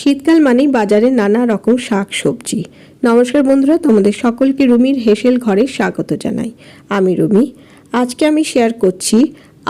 শীতকাল মানেই বাজারে নানা রকম শাক সবজি নমস্কার বন্ধুরা, তোমাদের সকলকে রুমির হেসেল ঘরে স্বাগত জানাই। আমি রুমি। আজকে আমি শেয়ার করছি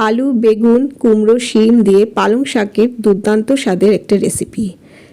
আলু, বেগুন, কুমড়ো, শিম দিয়ে পালং শাকের দুর্দান্ত স্বাদের একটা রেসিপি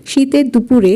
শীতের দুপুরে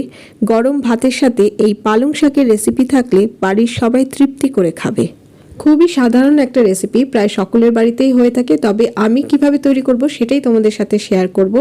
গরম ভাতের সাথে এই পালং শাকের রেসিপি থাকলে বাড়ির সবাই তৃপ্তি করে খাবে। খুবই সাধারণ একটা রেসিপি প্রায় সকলের বাড়িতেই হয়ে থাকে। তবে আমি কীভাবে তৈরি করব সেটাই তোমাদের সাথে শেয়ার করব।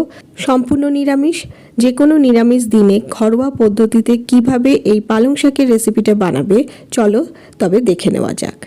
সম্পূর্ণ নিরামিষ যে কোনো নিরামিষ দিনে ঘরোয়া পদ্ধতিতে কীভাবে এই পালং শাকের রেসিপিটা বানাবে, চলো তবে দেখে নেওয়া যাক।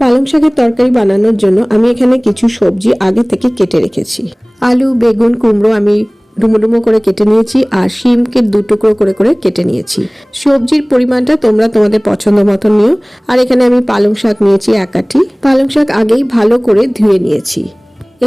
পালং শাকের তরকারি বানানোর জন্য আমি এখানে কিছু সবজি আগে থেকে কেটে রেখেছি। আলু, বেগুন, কুমড়ো আমি ডুমো ডুমো করে কেটে নিয়েছি আর শিমকে দু টুকরো করে করে কেটে নিয়েছি। সবজির পরিমাণটা তোমরা তোমাদের পছন্দ মতো নিও। আর এখানে আমি পালং শাক নিয়েছি একাটি পালং শাক আগেই ভালো করে ধুয়ে নিয়েছি।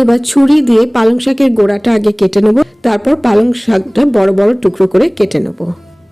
এবার ছুরি দিয়ে পালং শাকের গোড়াটা আগে কেটে নেব। তারপর পালং শাকটা বড় বড় টুকরো করে কেটে নেব।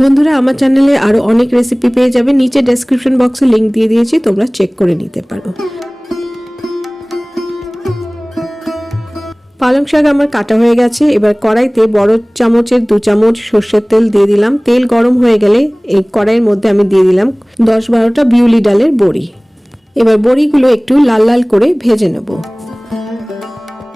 বন্ধুরা, আমার চ্যানেলে আরও অনেক রেসিপি পেয়ে যাবে। নিচে ডেসক্রিপশন বক্সে লিংক দিয়ে দিয়েছি, তোমরা চেক করে নিতে পারো। পালং শাক আমার কাটা হয়ে গেছে। এবার কড়াইতে বড় চামচের দু চামচ সর্ষের তেল দিয়ে দিলাম। তেল গরম হয়ে গেলে এই কড়াইয়ের মধ্যে আমি দিয়ে দিলাম দশ বারোটা বিউলি ডালের বড়ি। এবার বড়িগুলো একটু লাল লাল করে ভেজে নেব।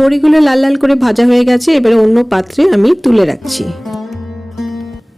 বড়িগুলো লাল লাল করে ভাজা হয়ে গেছে। এবার অন্য পাত্রে আমি তুলে রাখছি।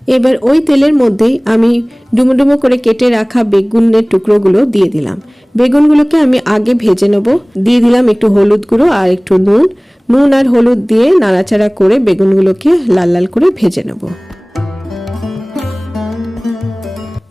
এবার ওই তেলের মধ্যেই আমি ডুমো ডুমো করে কেটে রাখা বেগুনের টুকরোগুলো দিয়ে দিলাম। বেগুনগুলোকে আমি আগে ভেজে নেব। দিয়ে দিলাম একটু হলুদ গুঁড়ো আর একটু নুন। নুন আর হলুদ দিয়ে নাড়াচাড়া করে বেগুনগুলোকে লাল লাল করে ভেজে নেব।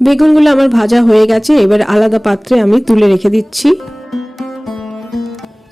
বেগুনগুলো আমার ভাজা হয়ে গেছে। এবার আলাদা পাত্রে আমি তুলে রেখে দিচ্ছি।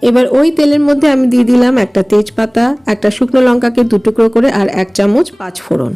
এবার ওই তেলের মধ্যে আমি দিয়ে দিলাম একটা তেজপাতা, একটা শুকনো লঙ্কাকে দু টুকরো করে আর এক চামচ পাঁচ ফোড়ন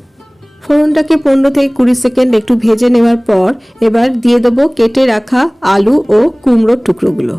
ফোড়নটাকে পনেরো থেকে কুড়ি সেকেন্ড একটু ভেজে নেওয়ার পর এবার দিয়ে দেবো কেটে রাখা আলু ও কুমড়োর টুকরোগুলো।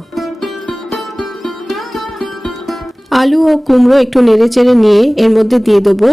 আলু ও কুমড়ো একটু নেড়ে চেড়ে নিয়ে এর মধ্যে দিয়ে দেবো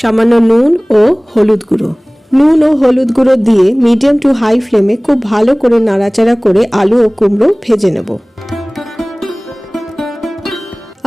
সামান্য নুন ও হলুদ গুঁড়ো। নুন ও হলুদ গুঁড়ো দিয়ে মিডিয়াম টু হাই ফ্লেমে খুব ভালো করে নাড়াচাড়া করে আলু ও কুমড়ো ভেজে নেব।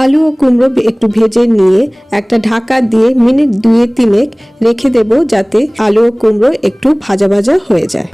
আলু ও কুমড়ো একটু ভেজে নিয়ে একটা ঢাকা দিয়ে মিনিট দুয়ে তিনেক রেখে দেব যাতে আলু ও কুমড়ো একটু ভাজা ভাজা হয়ে যায়।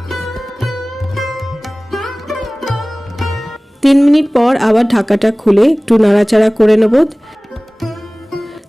তিন মিনিট পর আবার ঢাকাটা খুলে একটু নাড়াচাড়া করে নেব।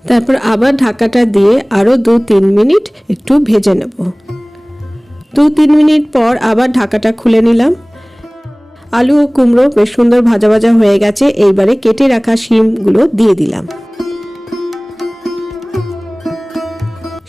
তারপর আবার ঢাকাটা দিয়ে আরও দু তিন মিনিট একটু ভেজে নেব। দু তিন মিনিট পর আবার ঢাকাটা খুলে নিলাম। আলু ও কুমড়ো বেশ সুন্দর ভাজা ভাজা হয়ে গেছে। এইবারে কেটে রাখা শিমগুলো দিয়ে দিলাম।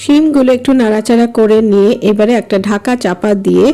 শিমগুলো একটু নাড়াচাড়া করে নিয়ে এবারে একটা ঢাকা চাপা দিয়ে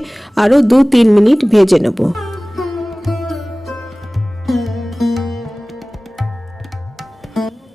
আরও দু তিন মিনিট ভেজে নেব।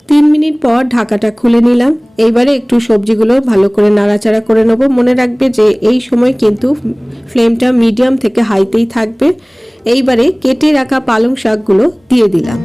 তিন মিনিট পর ঢাকাটা খুলে নিলাম। এইবারে একটু সবজিগুলো ভালো করে নাড়াচাড়া করে নেব। মনে রাখবে যে এই সময় কিন্তু ফ্লেমটা মিডিয়াম থেকে হাইতেই থাকবে। এইবারে কেটে রাখা পালং শাকগুলো দিয়ে দিলাম।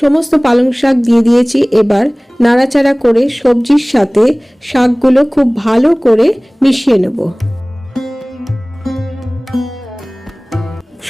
সমস্ত পালং শাক দিয়ে দিয়েছি। এবার নাড়াচাড়া করে সবজির সাথে শাকগুলো খুব ভালো করে মিশিয়ে নেব।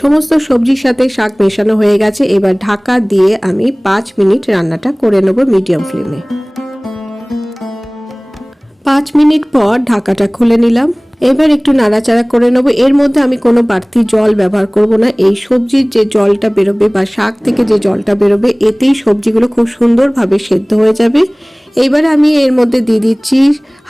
সমস্ত সবজির সাথে শাক মেশানো হয়ে গেছে। এবার ঢাকা দিয়ে আমি পাঁচ মিনিট রান্নাটা করে নেব মিডিয়াম ফ্লেমে। পাঁচ মিনিট পর ঢাকাটা খুলে নিলাম। এবার একটু নাড়াচাড়া করে নেব। এর মধ্যে আমি কোনো বাড়তি জল ব্যবহার করব না। এই সবজির যে জলটা বেরোবে বা শাক থেকে যে জলটা বেরোবে, এতেই সবজিগুলো খুব সুন্দরভাবে সেদ্ধ হয়ে যাবে। এইবারে আমি এর মধ্যে দিয়ে দিচ্ছি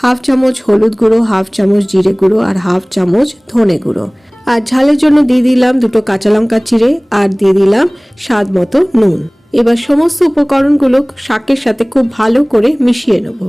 হাফ চামচ হলুদ গুঁড়ো, হাফ চামচ জিরে গুঁড়ো আর হাফ চামচ ধনে গুঁড়ো। আর ঝালের জন্য দিয়ে দিলাম দুটো কাঁচা লঙ্কা চিড়ে আর দিয়ে দিলাম স্বাদ মতো নুন। এবার সমস্ত উপকরণগুলো শাকের সাথে খুব ভালো করে মিশিয়ে নেব।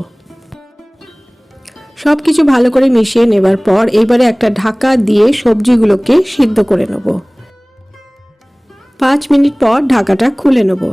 সব কিছু ভালো করে মিশিয়ে নেবার পর এবারে একটা ঢাকা দিয়ে সবজিগুলোকে সিদ্ধ করে নেব। পাঁচ মিনিট পর ঢাকাটা খুলে নেব।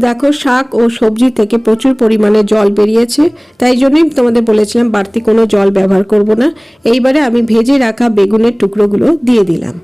দেখো শাক ও সবজি থেকে প্রচুর পরিমাণে জল বেরিয়েছে, তাই জন্যই তোমাদের বলেছিলাম বাড়তি কোনো জল ব্যবহার করব না। এইবারে আমি ভেজে রাখা বেগুনের টুকরোগুলো দিয়ে দিলাম।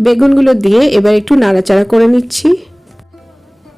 বেগুনগুলো দিয়ে এবার একটু নাড়াচাড়া করে নিচ্ছি।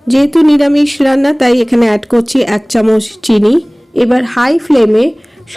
যেহেতু নিরামিষ রান্না, তাই এখানে অ্যাড করছি এক চামচ চিনি। এবার হাই ফ্লেমে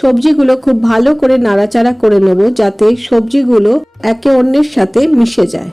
সবজিগুলো খুব ভালো করে নাড়াচাড়া করে নেব যাতে সবজিগুলো একে অন্যের সাথে মিশে যায়।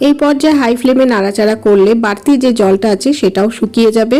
এই পর্যায়ে হাই ফ্লেমে নাড়াচাড়া করলে বাড়তি যে জলটা আছে সেটাও শুকিয়ে যাবে।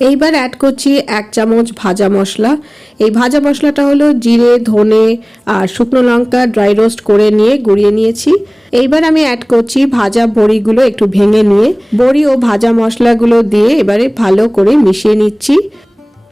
এইবার অ্যাড করছি এক চামচ ভাজা মশলা। এই ভাজা মশলাটা হলো জিরে, ধনে আর শুকনো লঙ্কা ড্রাই রোস্ট করে নিয়ে গুঁড়িয়ে নিয়েছি। এইবার আমি অ্যাড করছি ভাজা বড়িগুলো একটু ভেঙে নিয়ে। বড়ি ও ভাজা মশলাগুলো দিয়ে এবারে ভালো করে মিশিয়ে নিচ্ছি।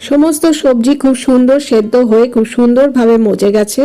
সমস্ত সবজি খুব সুন্দর সেদ্ধ হয়ে খুব সুন্দরভাবে মজে গেছে।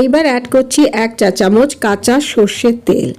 এইবার অ্যাড করছি এক চা চামচ কাঁচা সর্ষের তেল।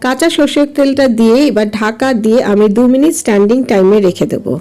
কাঁচা সর্ষের তেলটা দিয়ে এবার ঢাকা দিয়ে আমি দু মিনিট স্ট্যান্ডিং টাইমে রেখে দেবো।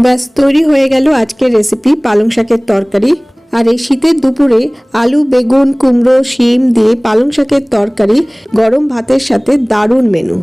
ব্যাস, তৈরি হয়ে গেল আজকের রেসিপি পালং শাকের তরকারি। আর এই শীতের দুপুরে আলু, বেগুন, কুমড়ো, শিম দিয়ে পালং শাকের তরকারি, গরম ভাতের সাথে দারুণ মেনু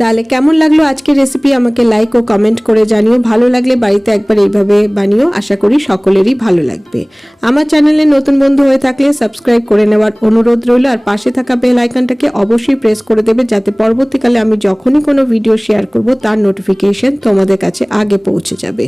তাহলে কেমন লাগল আজকের রেসিপি আমাকে লাইক ও কমেন্ট করে জানিও। ভালো লাগলে বাড়িতে একবার এইভাবে বানিও। আশা করি সকলেরই ভালো লাগবে। আমার চ্যানেলে নতুন বন্ধু হয়ে থাকলে সাবস্ক্রাইব করে নেওয়ার অনুরোধ রইল। আর পাশে থাকা বেল আইকনটাকে অবশ্যই প্রেস করে দেবে যাতে পরবর্তীকালে আমি যখনই কোনো ভিডিও শেয়ার করব, তার নোটিফিকেশন তোমাদের কাছে আগে পৌঁছে যাবে।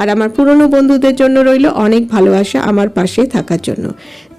আর আমার পুরনো বন্ধুদের জন্য রইল অনেক ভালোবাসা আমার পাশে থাকার জন্য।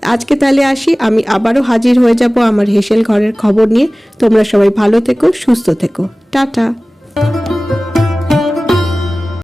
আজকে তাহলে আসি, আমি আবারও হাজির হয়ে যাব আমার হেসেল ঘরের খবর নিয়ে। তোমরা সবাই ভালো থেকো, সুস্থ থেকো। টাটা।